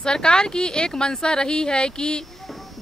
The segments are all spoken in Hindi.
सरकार की एक मंशा रही है कि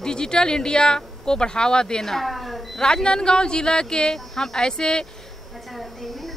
डिजिटल इंडिया को बढ़ावा देना। राजनांदगांव जिला के हम ऐसे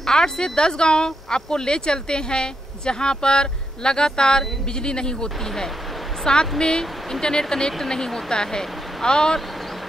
आठ से दस गाँव आपको ले चलते हैं, जहाँ पर लगातार बिजली नहीं होती है। साथ में इंटरनेट कनेक्ट नहीं होता है और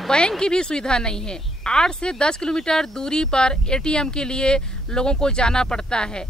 बैंक की भी सुविधा नहीं है। आठ से दस किलोमीटर दूरी पर एटीएम के लिए लोगों को जाना पड़ता है।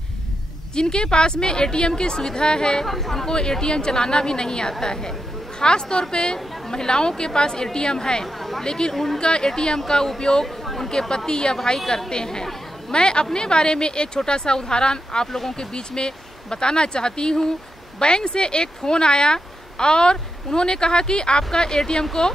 जिनके पास में एटीएम की सुविधा है, उनको एटीएम चलाना भी नहीं आता है। खास तौर पे महिलाओं के पास एटीएम है, लेकिन उनका एटीएम का उपयोग उनके पति या भाई करते हैं। मैं अपने बारे में एक छोटा सा उदाहरण आप लोगों के बीच में बताना चाहती हूँ। बैंक से एक फ़ोन आया और उन्होंने कहा कि आपका एटीएम को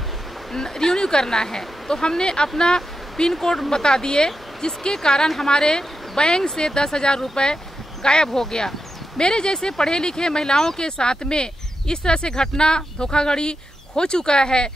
रिन्यू करना है। तो हमने अपना पिन कोड बता दिए, जिसके कारण हमारे बैंक से दस हज़ार रुपये गायब हो गया। मेरे जैसे पढ़े लिखे महिलाओं के साथ में इस तरह से घटना धोखाधड़ी हो चुका है।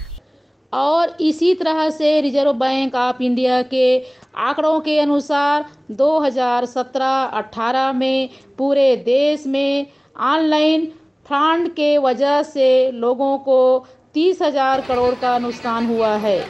और इसी तरह से रिज़र्व बैंक ऑफ़ इंडिया के आंकड़ों के अनुसार 2017-18 में पूरे देश में ऑनलाइन फ्रॉड के वजह से लोगों को तीस हज़ार करोड़ का नुकसान हुआ है।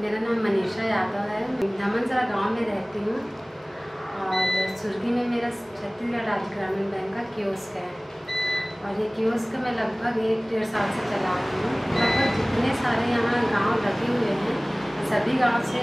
मेरा नाम मनीषा यादव है। धमनसरा गाँव में रहती हूँ और सुरगी में मेरा छत्तीसगढ़ राज्य ग्रामीण बैंक का कियोस्क है। और ये कियोस्क मैं लगभग एक डेढ़ साल से चला रही हूँ। लगभग जितने सारे यहाँ गाँव लगे हुए हैं, सभी गाँव से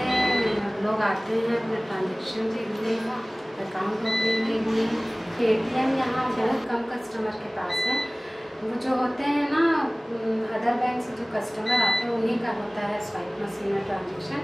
लोग आते हैं अपने ट्रांजेक्शन के लिए अकाउंट ओपनिंग के लिए। ए टी एम यहाँ बहुत कम कस्टमर के पास है। वो जो होते हैं ना अदर बैंक से जो कस्टमर आते हैं, उन्हीं का होता है स्वाइप मशीन में ट्रांजेक्शन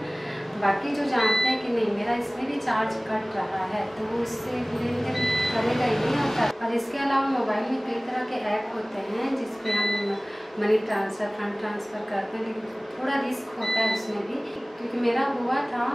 बाकी जो जानते हैं कि नहीं, मेरा इसमें भी चार्ज कट रहा है तो वो उससे लेन देन करेगा ही नहीं होता। और इसके अलावा मोबाइल में कई तरह के ऐप होते हैं जिस पे हम मनी ट्रांसफ़र फंड ट्रांसफ़र करते हैं, लेकिन थोड़ा रिस्क होता है उसमें भी। क्योंकि मेरा हुआ था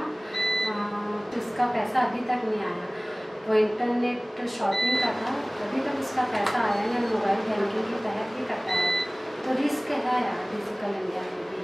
उसका पैसा अभी तक नहीं आया। वो इंटरनेट शॉपिंग का था अभी तक उसका पैसा आया नहीं मोबाइल बैंकिंग के तहत ही कटा है तो रिस्क है यार डिजिटल इंडिया में भी।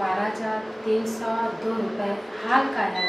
बारह हज़ार तीन सौ दो रुपये हाल का है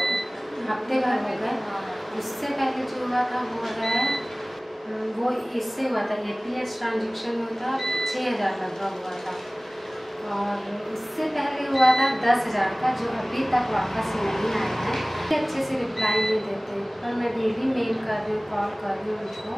हफ़्ते भर हो गए। उससे पहले जो हुआ था वो है वो इससे हुआ था ए पी एस ट्रांजेक्शन हुआ था छः हज़ार लगभग हुआ था। और उससे पहले हुआ था दस हज़ार का जो अभी तक वापस नहीं आया है। अच्छे से रिप्लाई नहीं देते। पर मैं डेली मेल कर रही हूँ कॉल कर रही हूँ उनको।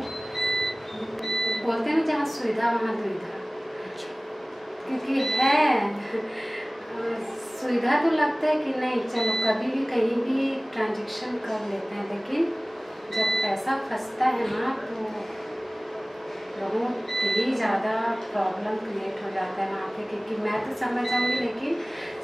बोलते हैं जहाँ सुविधा वहाँ दुविधा। क्योंकि है। सुविधा तो लगता है कि नहीं, चलो कभी भी कहीं भी ट्रांजेक्शन कर लेते हैं, लेकिन जब पैसा फंसता है ना तो बहुत ही ज़्यादा प्रॉब्लम क्रिएट हो जाता है वहाँ पे, क्योंकि मैं तो समझ जाऊँगी, लेकिन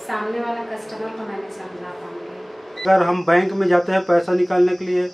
सामने वाला कस्टमर को मैं नहीं समझा पाऊँगी। अगर हम बैंक में जाते हैं पैसा निकालने के लिए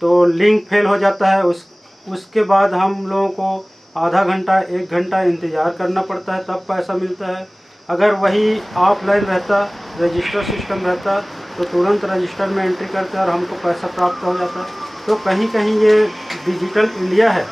तो लिंक फेल हो जाता है, उस, उसके बाद हम लोगों को आधा घंटा, एक घंटा इंतज़ार करना पड़ता है, तब पैसा मिलता है। अगर वही ऑफलाइन रहता, रजिस्टर सिस्टम रहता तो तुरंत रजिस्टर में एंट्री करते और हमको पैसा प्राप्त हो जाता। तो कहीं कहीं ये डिजिटल इंडिया है,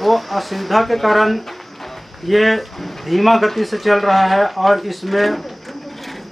वो असुविधा के कारण ये धीमा गति से चल रहा है और इसमें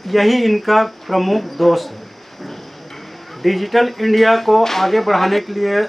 यही इनका प्रमुख दोष है। डिजिटल इंडिया को आगे बढ़ाने के लिए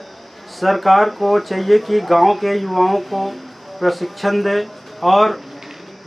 सरकार को चाहिए कि गाँव के युवाओं को प्रशिक्षण दे और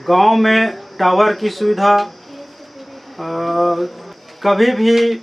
गाँव में टावर की सुविधा कभी भी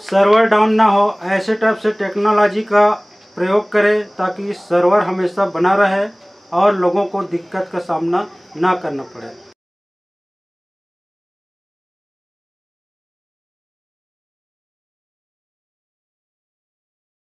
सर्वर डाउन ना हो, ऐसे टाइप से टेक्नोलॉजी का प्रयोग करें ताकि सर्वर हमेशा बना रहे और लोगों को दिक्कत का सामना ना करना पड़े।